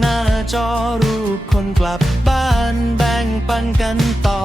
หน้าจอรูปคนกลับบ้านแบ่งปันกันต่อ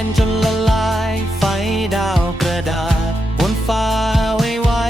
ย็นจนละลาย ไฟดาวกระดาษ บนฟ้าไว้ไว้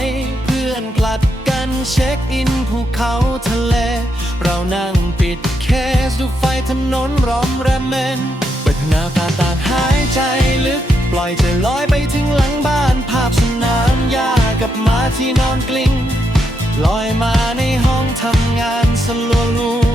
เพื่อนกลัดกันเช็คอินภูเขาทะเล เรานั่งปิดเคสดูไฟถนนร้อมระเมนเปิดหน้าตาต่างหายใจลึก ปล่อยใจลอยไปถึงหลังบ้านภาพสนามหญ้ากับหมาที่นอนกลิ้งลอยมาในห้องทำงานสลัวลู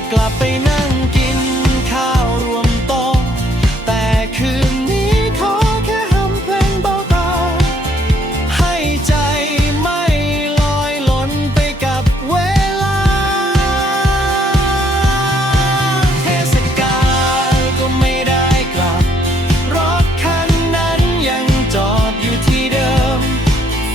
กตัวเองอีกปีเดียวจะกลับไปน